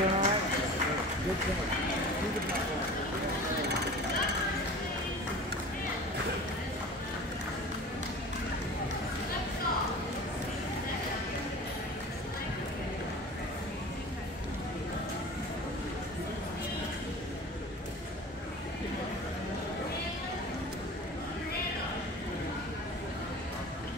You're all right. Good job.